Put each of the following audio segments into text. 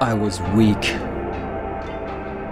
I was weak.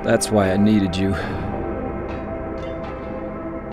That's why I needed you.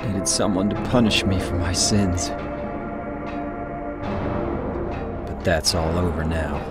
Needed someone to punish me for my sins. But that's all over now.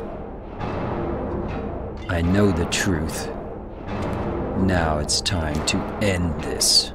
I know the truth. Now it's time to end this.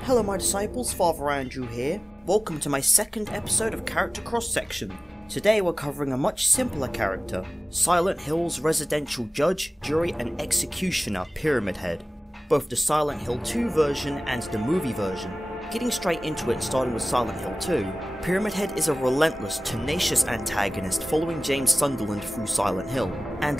Hello, my disciples, Father Andrew here. Welcome to my second episode of Character Cross Section. Today we're covering a much simpler character Silent Hill's residential judge, jury, and executioner, Pyramid Head. Both the Silent Hill 2 version and the movie version. Getting straight into it, starting with Silent Hill 2, Pyramid Head is a relentless, tenacious antagonist following James Sunderland through Silent Hill. And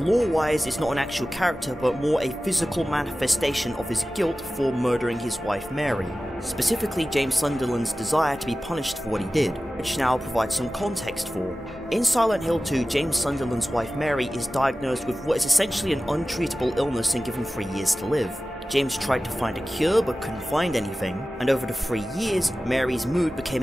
lore-wise, it's not an actual character, but more a physical manifestation of his guilt for murdering his wife Mary. Specifically, James Sunderland's desire to be punished for what he did, which now provides some context for. In Silent Hill 2, James Sunderland's wife Mary is diagnosed with what is essentially an untreatable illness and given three years to live. James tried to find a cure but couldn't find anything, and over the three years, Mary's mood became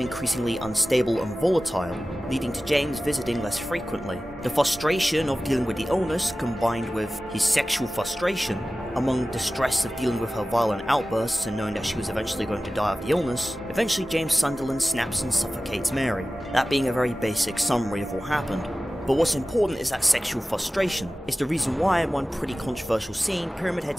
increasingly unstable and volatile, leading to James visiting less frequently. The frustration of dealing with the illness, combined with his sexual frustration, among the stress of dealing with her violent outbursts and knowing that she was eventually going to die of the illness, eventually James Sunderland snaps and suffocates Mary, that being a very basic summary of what happened. But what's important is that sexual frustration. It's the reason why in one pretty controversial scene, Pyramid Head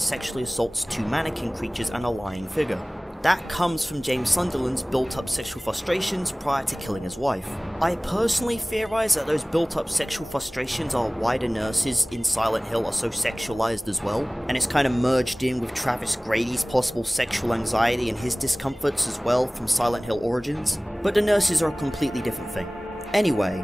sexually assaults two mannequin creatures and a lying figure. That comes from James Sunderland's built up sexual frustrations prior to killing his wife. I personally theorize that those built up sexual frustrations are why the nurses in Silent Hill are so sexualized as well, and it's kind of merged in with Travis Grady's possible sexual anxiety and his discomforts as well from Silent Hill Origins. But the nurses are a completely different thing. Anyway,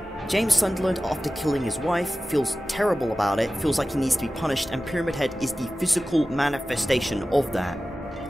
James Sunderland, after killing his wife, feels terrible about it, feels like he needs to be punished, and Pyramid Head is the physical manifestation of that,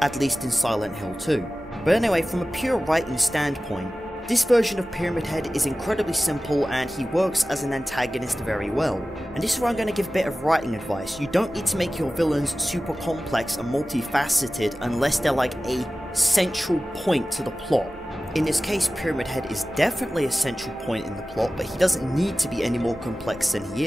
at least in Silent Hill 2. But anyway, from a pure writing standpoint, this version of Pyramid Head is incredibly simple and he works as an antagonist very well. And this is where I'm going to give a bit of writing advice. You don't need to make your villains super complex and multifaceted unless they're like a central point to the plot. In this case, Pyramid Head is definitely a central point in the plot, but he doesn't need to be any more complex than he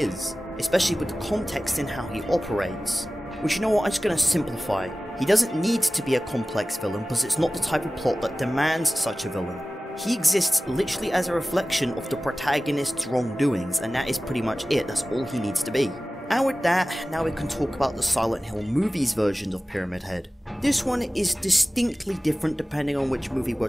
is, especially with the context in how he operates. Which you know what, I'm just going to simplify. He doesn't need to be a complex villain because it's not the type of plot that demands such a villain. He exists literally as a reflection of the protagonist's wrongdoings, and that is pretty much it, that's all he needs to be. And with that, now we can talk about the Silent Hill movies versions of Pyramid Head. This one is distinctly different depending on which movie we're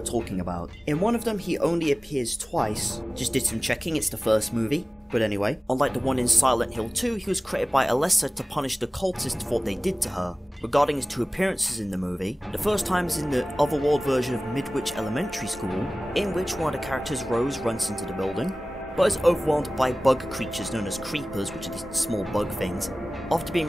talking about. In one of them he only appears twice, just did some checking, it's the first movie. But anyway, unlike the one in Silent Hill 2, he was created by Alessa to punish the cultists for what they did to her. Regarding his two appearances in the movie, the first time is in the Otherworld version of Midwich Elementary School, in which one of the characters, Rose, runs into the building, but is overwhelmed by bug creatures known as creepers, which are these small bug things, after being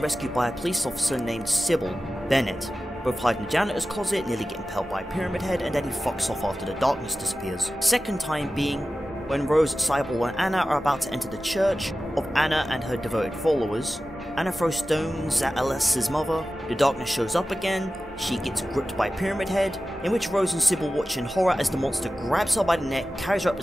rescued by a police officer named Sybil Bennett, both hide in the janitor's closet, nearly get impaled by Pyramid Head, and then he fucks off after the darkness disappears. Second time being when Rose, Cyborg, and Anna are about to enter the church of Anna and her devoted followers. Anna throws stones at Alessa's mother, the darkness shows up again, she gets gripped by Pyramid Head, in which Rose and Sybil watch in horror as the monster grabs her by the neck, carries her up the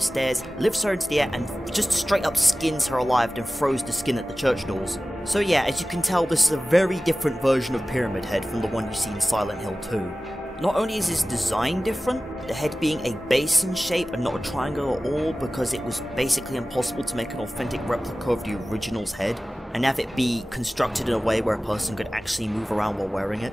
stairs, lifts her into the air, and just straight up skins her alive, then throws the skin at the church doors. So yeah, as you can tell, this is a very different version of Pyramid Head from the one you see in Silent Hill 2. Not only is his design different, the head being a basin shape and not a triangle at all because it was basically impossible to make an authentic replica of the original's head, and have it be constructed in a way where a person could actually move around while wearing it.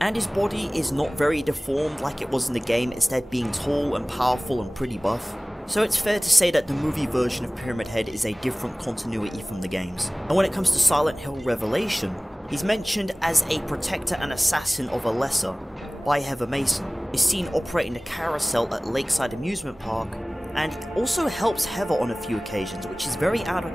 And his body is not very deformed like it was in the game, instead being tall and powerful and pretty buff. So it's fair to say that the movie version of Pyramid Head is a different continuity from the games. And when it comes to Silent Hill Revelation, he's mentioned as a protector and assassin of Alessa by Heather Mason, is seen operating a carousel at Lakeside Amusement Park, and also helps Heather on a few occasions, which is very out of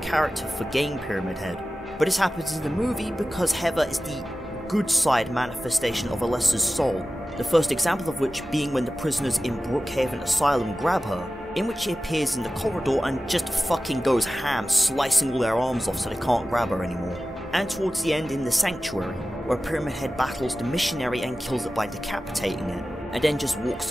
character for game Pyramid Head. But this happens in the movie because Heather is the good side manifestation of Alessa's soul, the first example of which being when the prisoners in Brookhaven Asylum grab her, in which she appears in the corridor and just fucking goes ham, slicing all their arms off so they can't grab her anymore. And towards the end in the Sanctuary, where Pyramid Head battles the missionary and kills it by decapitating it. and then just walks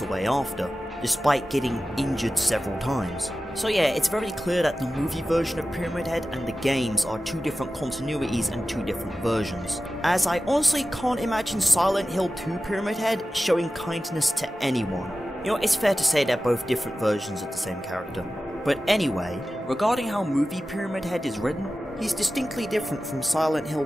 away after, despite getting injured several times. So yeah, it's very clear that the movie version of Pyramid Head and the games are two different continuities and two different versions. As I honestly can't imagine Silent Hill 2 Pyramid Head showing kindness to anyone. You know, it's fair to say they're both different versions of the same character. But anyway, regarding how movie Pyramid Head is written, he's distinctly different from Silent Hill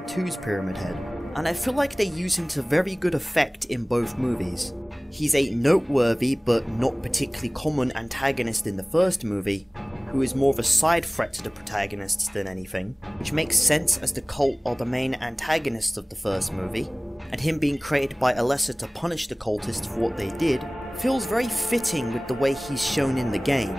2's Pyramid Head, and I feel like they use him to very good effect in both movies. He's a noteworthy but not particularly common antagonist in the first movie, who is more of a side threat to the protagonists than anything, which makes sense as the cult are the main antagonists of the first movie, and him being created by Alessa to punish the cultists for what they did feels very fitting with the way he's shown in the game,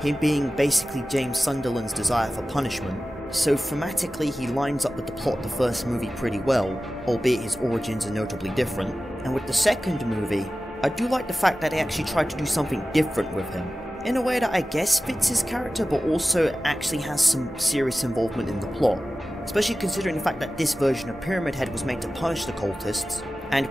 him being basically James Sunderland's desire for punishment. So thematically he lines up with the plot of the first movie pretty well, albeit his origins are notably different. And with the second movie, I do like the fact that they actually tried to do something different with him. In a way that I guess fits his character but also actually has some serious involvement in the plot. Especially considering the fact that this version of Pyramid Head was made to punish the cultists, and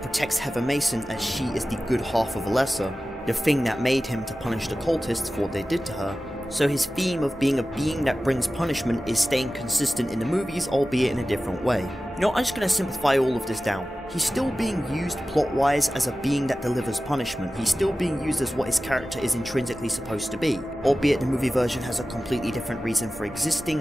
protects Heather Mason as she is the good half of Alessa, the thing that made him to punish the cultists for what they did to her. So his theme of being a being that brings punishment is staying consistent in the movies, albeit in a different way. You know, I'm just to simplify all of this down. He's still being used plot-wise as a being that delivers punishment. He's still being used as what his character is intrinsically supposed to be, albeit the movie version has a completely different reason for existing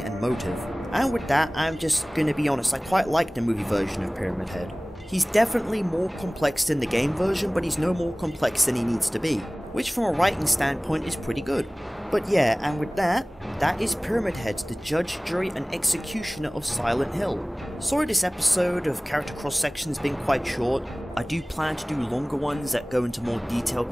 and motive. And with that, I'm just to be honest, I quite like the movie version of Pyramid Head. He's definitely more complex than the game version, but he's no more complex than he needs to be, which from a writing standpoint is pretty good. But yeah, and with that, that is Pyramid Head, the judge, jury, and executioner of Silent Hill. Sorry this episode of character cross section has been quite short. I do plan to do longer ones that go into more detailed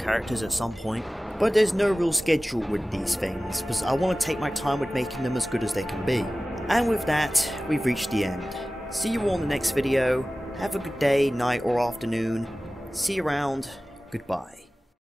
characters at some point, but there's no real schedule with these things, because I want to take my time with making them as good as they can be. And with that, we've reached the end. See you all in the next video, have a good day, night, or afternoon. See you around. Goodbye.